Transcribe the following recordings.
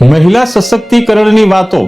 મહિલા સશક્તિકરણની વાતો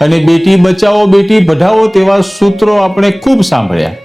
અને બેટી બચાવો બેટી પઢાવો તેવા સૂત્રો આપણે ખૂબ સાંભળ્યા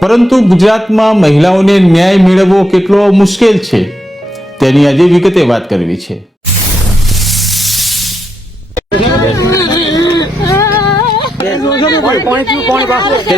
પરંતુ ગુજરાતમાં મહિલાઓને ન્યાય મેળવવો કેટલો મુશ્કેલ છે તેની આજે વિગતે વાત કરવી છે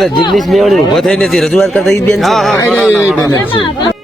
જિગ્નેશ મેવાણી ઊભો થઈ નથી રજૂઆત કરતા ઈ બેન છે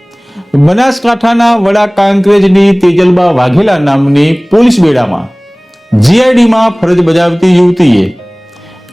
બનાસકાંઠાના વડા કાંકરેજની તેજલબા વાઘેલા નામની પોલીસ બેડામાં જીઆઈડીમાં ફરજ બજાવતી યુવતીએ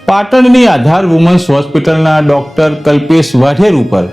પાટણની આધાર વુમન્સ હોસ્પિટલના ડોક્ટર કલ્પેશ વાઢેર ઉપર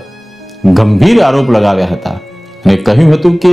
ગંભીર આરોપ લગાવ્યા હતા અને કહ્યું હતું કે,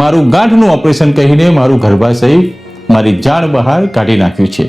મારું ગાંઠનું ઓપરેશન કહીને મારું ગર્ભાશય મારી જાણ બહાર કાઢી નાખ્યું છે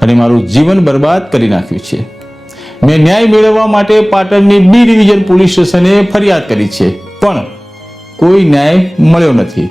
અને મારું જીવન બરબાદ કરી નાખ્યું છે. મેં ન્યાય મેળવવા માટે પાટણની બી ડિવિઝન પોલીસ સ્ટેશને ફરિયાદ કરી છે. પણ કોઈ ન્યાય મળ્યો નથી.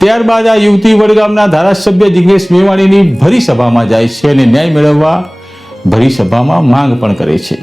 ત્યારબાદ આ યુવતી વડગામના ધારાસભ્ય જિગ્નેશ મેવાણીની ભરી સભામાં જાય છે અને ન્યાય મેળવવા ભરી સભામાં માંગ પણ કરે છે.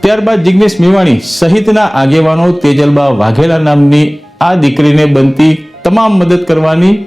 ત્યારબાદ જિગ્નેશ મેવાણી સહિતના આગેવાનો તેજલબા વાઘેલા નામની આ દીકરીને બનતી તમામ મદદ કરવાની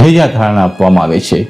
હૈયા ધારણા આપવામાં આવે છે.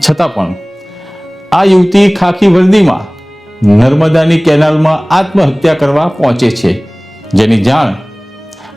છતાં પણ આ યુવતી ખાખી વર્દીમાં નર્મદાની કેનાલમાં આત્મહત્યા કરવા પહોંચે છે. જેની જાણ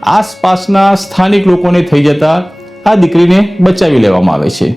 આસપાસના સ્થાનિક લોકોને થઈ જતા આ દીકરીને બચાવી લેવામાં આવે છે.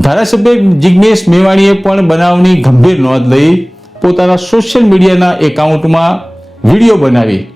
ધારાસભ્ય જિગ્નેશ મેવાણીએ પણ બનાવની ગંભીર નોંધ લઈ પોતાના સોશિયલ મીડિયાના એકાઉન્ટમાં વીડિયો બનાવી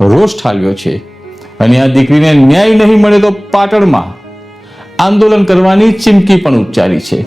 રોષ ઠાલવ્યો છે. અને આ દીકરીને ન્યાય નહીં મળે તો પાટણમાં આંદોલન કરવાની ચીમકી પણ ઉચ્ચારી છે.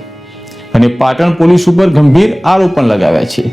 અને પાટણ પોલીસ ઉપર ગંભીર આરોપ પણ લગાવ્યા છે.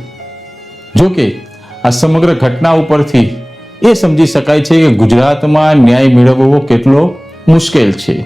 જોકે આ સમગ્ર ઘટના ઉપરથી એ સમજી શકાય છે કે ગુજરાતમાં ન્યાય મેળવવો કેટલો મુશ્કેલ છે.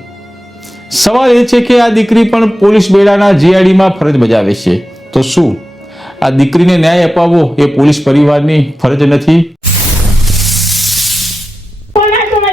સવાલ એ છે કે આ દીકરી પણ પોલીસ બેડાના જીઆઈડીમાં ફરજ બજાવે છે. તો શું? આ દીકરીને ન્યાય અપાવવો એ પોલીસ પરિવારની ફરજ નથી? જોડે જોડે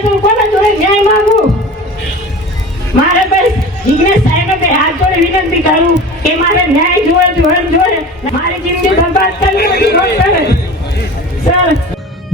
જોડે કરું કે મારે ન્યાય જોવે જોવે જોવે. મારી જિંદગી બરબાદ કરવી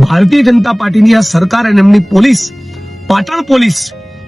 ભારતીય જનતા પાર્ટીની આ સરકાર અને એમની પોલીસ, પાટણ પોલીસ,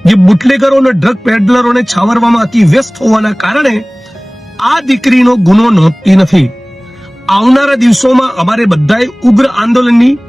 જે બુટલેગરો અને ડ્રગ પેડલરોને છાવરવામાં અતિ વ્યસ્ત હોવાના કારણે આ દીકરીનો ગુનો નોંધતી નથી. આવનારા દિવસોમાં અમારે બધાએ ઉગ્ર આંદોલનની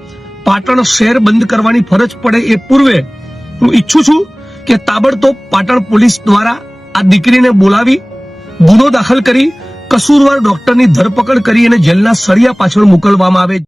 પાટણ શહેર બંધ કરવાની ફરજ પડે એ પૂર્વે હું ઈચ્છું છું કે તાબડતોબ પાટણ પોલીસ દ્વારા આ દીકરીને બોલાવી, ગુનો દાખલ કરી, કસૂરવાર ડોક્ટરની ધરપકડ કરી અને જેલના સળિયા પાછળ મોકલવામાં આવે.